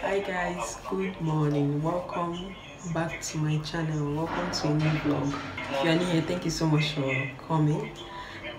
hi guys good morning. Welcome back to my channel. Welcome to a new vlog. If you are new here thank you so much for coming.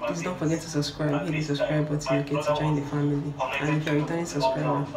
Please don't forget to subscribe. Hit the subscribe button okay to join the family. And if you're a returning subscriber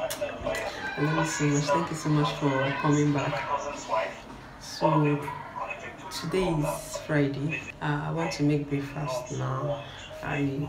i love you so much. Thank you so much for coming back. So today is friday. Uh, i want to make breakfast now. I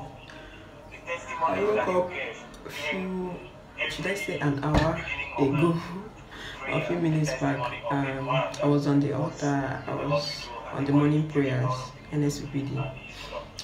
i woke up a few should i say an hour ago? A few minutes back um i was on the altar i was on the morning prayers NSPPD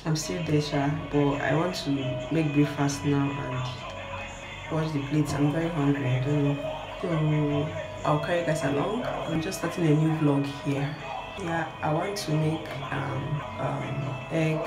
i'm still there sha, but i want to make breakfast now and wash the plates. I'm very hungry i don't know. So i'll carry you guys along. I'm just starting a new vlog here. Yeah i want to make um, um egg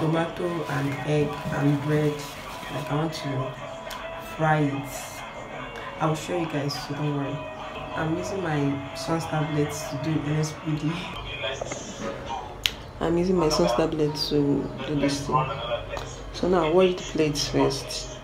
tomato and egg and bread. Like i want to it i'll show you guys so don't worry. I'm using my son's tablets to do NSPPD i'm using my son's tablet to do this thing. So now wash the plates first.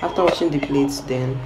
After washing the plates then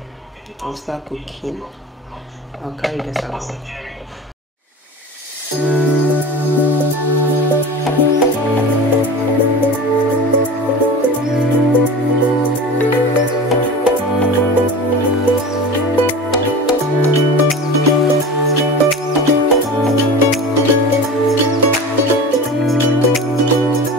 i'll start cooking. I'll carry you guys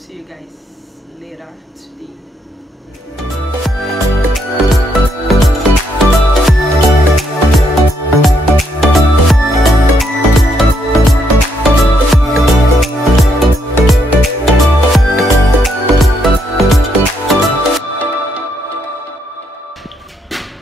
see you guys later today.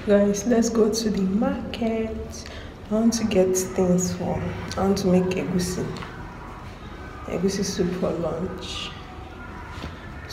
guys let's go to the market. I want to get things for i want to make egusi. Egusi soup for lunch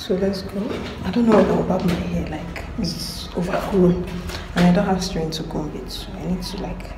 so let's go. I don't know about my hair like it's overgrown. And i don't have strength to comb it so i need to like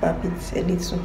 barb it a little.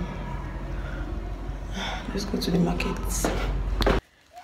Let's go to the market.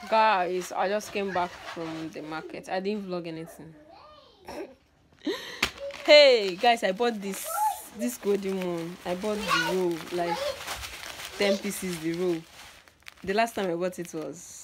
Guys i just came back from the market. I didn't vlog anything. Hey guys i bought this this golden one. I bought the roll like 10 pieces the roll the last time i bought it was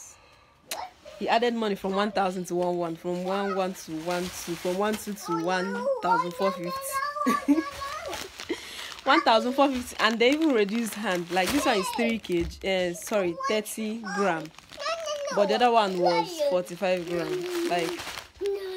he added money from 1000 to 1 1 from 1 1 to 1 2 from 1 2 to 1450 1450 and they even reduced hand. Like this one is 3 kg uh, sorry 30 gram. But the other one was 45 gram. Like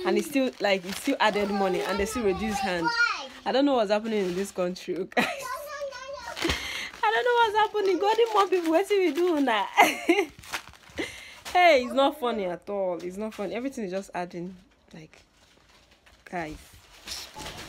and it still like it still added money and they still reduced hand. I don't know what's happening in this country guys. I don't know what's happening. God more people what we do now hey it's not funny at all. It's not funny. Everything is just adding like guys.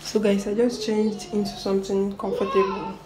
So guys i just changed into something comfortable.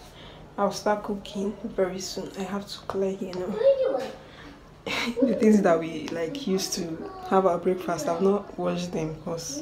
I'll start cooking very soon. I have to clear here now. The things that we like used to have our breakfast i've not washed them because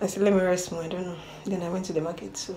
i said let me rest more. I don't know. Then i went to the market so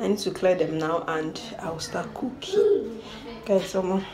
i need to clear them now and i'll start cooking. Guys some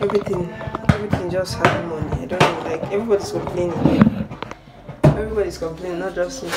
everything everything just having money i don't know like everybody's complaining everybody's complaining not just me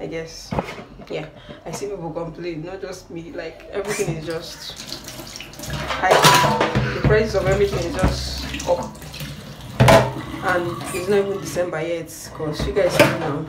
i guess yeah i see people complain not just me like everything is just high. The price of everything is just up. And it's not even December yet because you guys see now,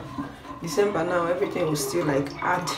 December now, everything will still like add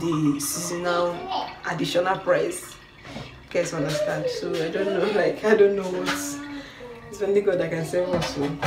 the seasonal additional price. You guys understand? So I don't know, like, I don't know what's. It's only God that can save us. So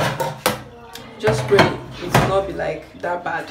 just pray it will not be like that bad.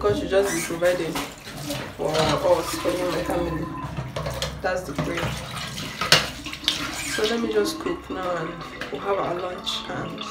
God should just be providing for us, for me and my family. That's the prayer so let me just cook now and we'll have our lunch and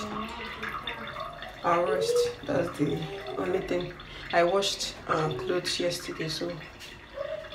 our rest that's the only thing i washed clothes yesterday so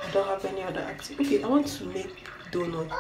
i don't have any other activity okay i want to make donuts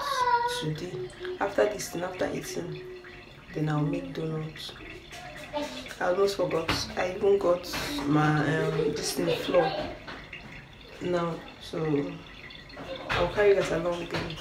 today after this thing after eating then i'll make donuts i almost forgot i even got my um this thing flour now so i'll carry that along with me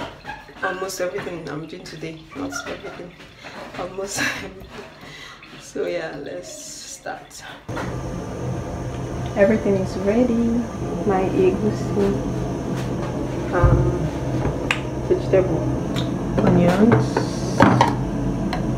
almost everything I'm doing today. Not everything, almost everything. So yeah, let's start. Everything is ready. My egusi, um, vegetable, onions,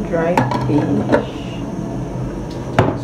dried fish,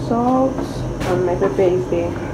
salt, and my pepper is there.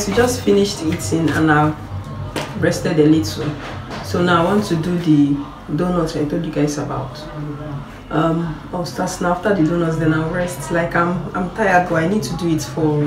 Guys we just finished eating and i rested a little. So now i want to do the donuts i told you guys about. Um i'll start now. After the donuts then i'll rest. Like i'm i'm tired but i need to do it for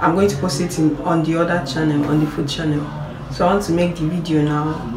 i'm going to post it in on the other channel on the food channel. So i want to make the video now.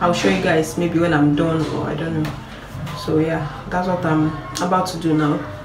I'll show you guys maybe when i'm done or i don't know. So yeah that's what i'm about to do now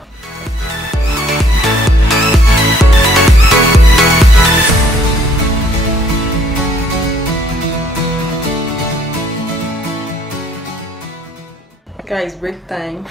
guys break time.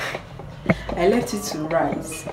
I left it to rise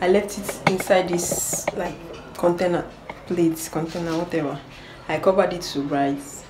i left it inside this like container plates container whatever. I covered it to rise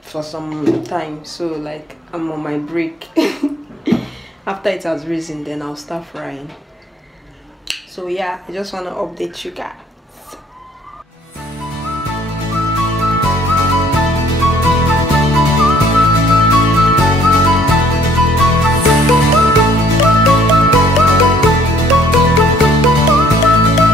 for some time. So like i'm on my break. After it has risen then i'll start frying. So yeah i just want to update you guys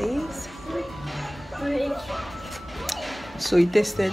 is so it tested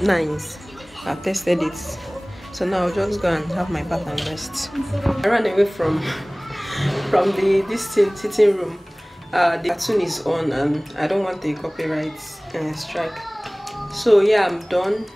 nice i tested it. So now i'll just go and have my bath and rest. I ran away from from the this sitting room. Uh the cartoon is on and i don't want the copyright uh, strike. So yeah i'm done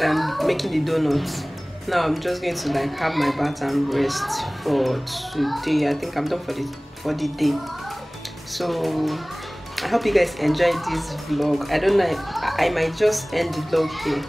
um making the donuts. Now i'm just going to like have my bath and rest for today. I think i'm done for the for the day so i hope you guys enjoyed this vlog. I don't know i, I might just end the vlog here.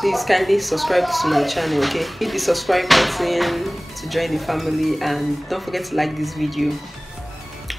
Please kindly subscribe to my channel okay? Hit the subscribe button to join the family and don't forget to like this video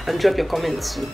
and drop your comments too.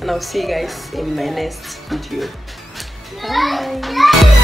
And i'll see you guys in my next video. Bye